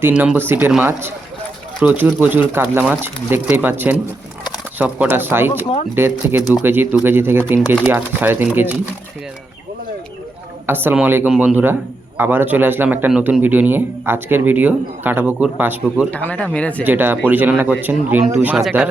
তিন নম্বর সিটের মাছ প্রচুর প্রচুর কাতলা মাছ দেখতেই পাচ্ছেন। সব কটা সাইজ দেড় থেকে দু কেজি দু কেজি থেকে তিন কেজি আর সাড়ে তিন কেজি। আসসালামু আলাইকুম বন্ধুরা। আবারও চলে আসলাম একটা নতুন ভিডিও নিয়ে। আজকের ভিডিও কাঁটাপুকুর মেরেছে। যেটা পরিচালনা করছেন রিন্টু সর্দার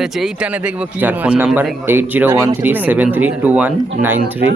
যার phone number eight zero one three seven three two one nine three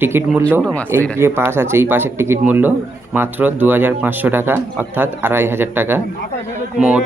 ticket মূল্য এই যে পাস আছে এই পাশের টিকিট মূল্য মাত্র দু হাজার পাঁচশো টাকা অর্থাৎ আড়াই হাজার টাকা। মোট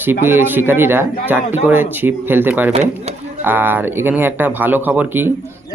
ছিপি শিকারীরা চারটি করে ছিপ ফেলতে পারবে। আর এখানে একটা ভালো খবর কি?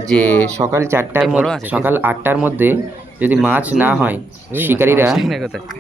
যে সকাল চারটার মধ্যে সকাল আটটার মধ্যে যদি মাছ না হয় শিকারীরা?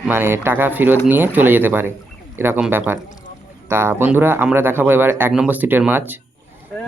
মানে টাকা ফেরত নিয়ে চলে যেতে পারে এরকম ব্যাপার। তা বন্ধুরা আমরা দেখাবো এবার এক নম্বর সিটের মাছ।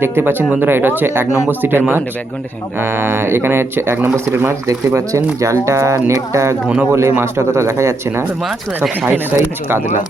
দেখতে পাচ্ছেন বন্ধুরা এটা হচ্ছে এক নম্বর সিটের মাছ। এক ঘণ্টা এখানে হচ্ছে এক নম্বর সিটের মাছ। দেখতে পাচ্ছেন জালটা নেটটা ঘন বলে মাছটা ততটা দেখা যাচ্ছে না? সব সাইজ সাইজ কাতলা।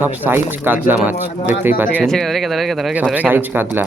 সব সাইজ কাতলা মাছ দেখতেই পাচ্ছেন। সব সাইজ কাতলা।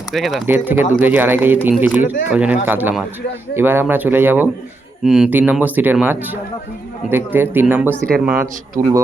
দেড় থেকে দু কেজি আড়াই কেজি তিন কেজি ওজনের কাতলা মাছ। এবার আমরা চলে যাব তিন নম্বর সিটের মাছ। দেখতে তিন নম্বর সিটের মাছ তুলবো।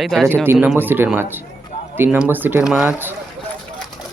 এই হচ্ছে তিন নম্বর সিটের মাছ। তিন নম্বর সিটের মাছ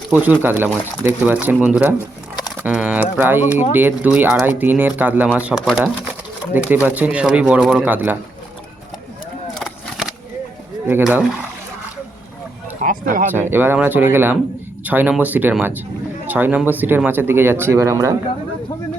প্রচুর কাতলা মাছ দেখতে পাচ্ছেন বন্ধুরা। প্রায় দেড় দুই আড়াই তিনের কাতলা মাছ সব কটা দেখতে পাচ্ছেন সবই বড় বড় কাতলা। রেখে দাও। আচ্ছা এবার আমরা চলে গেলাম ছয় নম্বর সিটের মাছ। ছয় নম্বর সিটের মাছের দিকে যাচ্ছি এবার আমরা।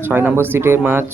ছয় নম্বর সিটের মাছ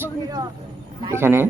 এখানে।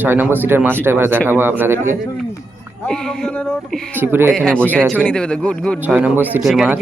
ছয় নম্বর সিটের মাছটা এবার দেখাবো আপনাদেরকে। ছিপুরে এখানে হ্যাঁ, বসে আছে। ছয় নম্বর সিটের মাছ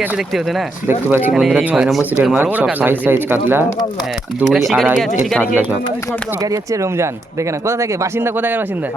দেখতে পাচ্ছি বন্ধুরা ছয় নম্বর সিটের মাছ সব সাইজ সাইজ কাতলা হ্যাঁ। দুই আড়াই এর কাতলা সব। শিকারি হচ্ছে রমজান। দেখে না কোথা থেকে? বাসিন্দা কোথাকার বাসিন্দা?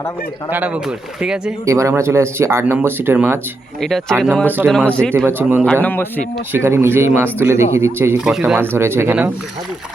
কাটাপুকুর ঠিক আছে? এবার আমরা চলে আসছি আট নম্বর সিটের মাছ এটা হচ্ছে আট নম্বর সিটের মাছ দেখতে সিট পাচ্ছেন বন্ধুরা। আট নম্বর সিট শিকারি নিজেই মাছ তুলে দেখিয়ে দিচ্ছে যে কটা মাছ ধরেছে এখানে।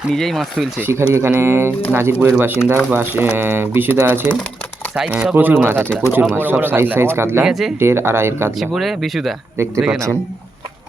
নিজেই মাছ তুলছে। শিকারি এখানে নাজিরপুরের বাসিন্দা বা বিশুদা আছে। সাইজ সব প্রচুর মাছ আছে প্রচুর মাছ সব সাইজ সাইজ কাতলা। দেড় আড়াইয়ের কাতলা। শিবুরে বিশুদা দেখতে পাচ্ছেন?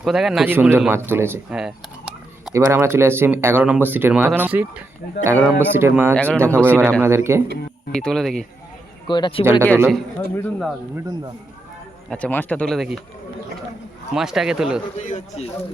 কোথাকার নাজিরপুরের সুন্দর মাছ তুলেছে। হ্যাঁ। এবার আমরা চলে আসছি এগারো নম্বর সিটের মাছ। সিট? এগারো নম্বর সিটের মাছ দেখাবো এবার আপনাদেরকে। তোলে দেখি। কো এটা ছিপড়ে জালটা কি তোলো। আছে? আচ্ছা মাছটা তোলে দেখি। মাছটা আগে তোলো।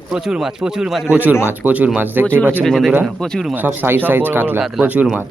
প্রচুর মাছ প্রচুর মাছ প্রচুর মাছ প্রচুর মাছ দেখতেই পাচ্ছেন বন্ধুরা। প্রচুর মাছ। সব সাইজ সাইজ কাতলা। প্রচুর মাছ।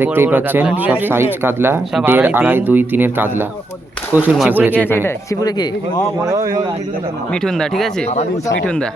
দেখতেই পাচ্ছেন সব সাইজ কাতলা দেড় আড়াই, দুই তিনের কাতলা প্রচুর মাছ রয়েছে এখানে। কে? মিঠুন দা ঠিক আছে? মিঠুন দা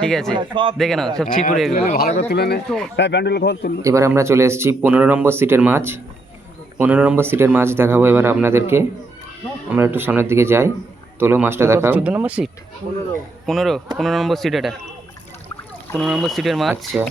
ঠিক আছে। দেখে নাও সব ছিপুরে এবার আমরা চলে এসেছি পনেরো নম্বর সিটের মাছ। পনেরো নম্বর সিটের মাছ দেখাবো এবার আপনাদেরকে। আমরা একটু সামনের দিকে যাই। তোলো মাছটা দেখাও। চোদ্দ নম্বর সিট? পনেরো পনেরো নম্বর সিট এটা। পনেরো নম্বর সিটের মাছ। আচ্ছা।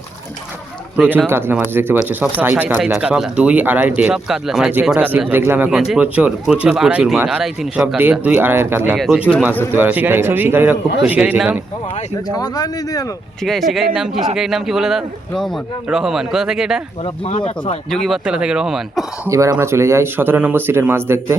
প্রচুর কাতলা মাছ দেখতে পাচ্ছ সব সাইজ কাতলা সব দুই আড়াই দেড়। সব কাতলা, আমরা যে কটা সিট দেখলাম এখন প্রচুর প্রচুর প্রচুর মাছ। সব দেড় দুই আড়াইয়ের কাতলা। প্রচুর মাছ ধরতে পারে শিকারীরা শিকারীরা। খুব খুশি হয়েছে এখানে ঠিক আছে শিকারির নাম কি? শিকারীর নাম কি বলে দাও? রহমান। রহমান। কোথা থেকে এটা? যোগীবরতলা থেকে রহমান। এবার আমরা চলে যাই সতেরো নম্বর সিটের মাছ দেখতে।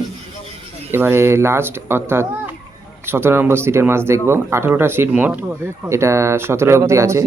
এবারে লাস্ট অর্থাৎ সতেরো নম্বর সিটের মাছ দেখব। আঠারোটা সিট মোট। এটা সতেরো অবধি আছে।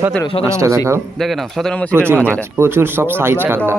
সতেরো সতেরো। দেখে নাও সতেরো নম্বর প্রচুর মাছ প্রচুর সব সাইজ কাতলা।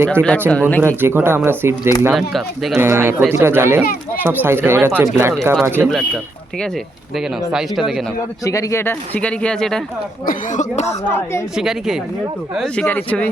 দেখতে পাচ্ছেন বন্ধুরা যে কটা আমরা সিট দেখলাম প্রতিটা জালে সব সাইজ এটা এটা হচ্ছে ব্ল্যাক কাপ আছে। ঠিক আছে? দেখে নাও সাইজটা দেখে নাও। শিকারি কে এটা? শিকারি কে আছে এটা? শিকারি কে? শিকারির ছবি?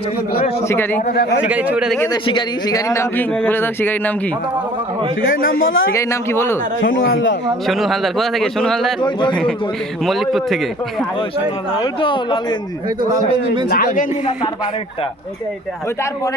শিকারি? শিকারির ছবিটা দেখে দাও শিকারি শিকারির নাম কি? বলে দাও শিকারির নাম কি? শিকারির নাম কি বলো? সোনু হালদার। কোথা থেকে? সোনু হালদার? মল্লিকপুর থেকে।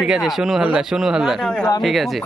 ঠিক আছে সোনু হালদার সোনু হালদার। ঠিক আছে।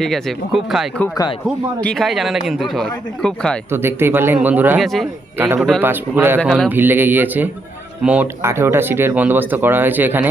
ঠিক আছে খুব খায় খুব খায়। কি খায় জানে না কিন্তু সবাই। খুব খায়। তো দেখতেই পারলেন বন্ধুরা। কাটাপুটের আছে, কাটাপুকুর total পুকুরে এখন ভিড় লেগে গিয়েছে। মোট আঠেরোটা সিটের বন্দোবস্ত করা হয়েছে এখানে।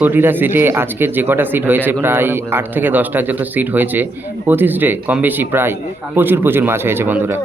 প্রতিটা সিটে আজকের যে কটা সিট হয়েছে প্রায় আট থেকে দশটার যত সিট হয়েছে প্রতি সিটে কম বেশি প্রায় প্রচুর প্রচুর মাছ হয়েছে বন্ধুরা।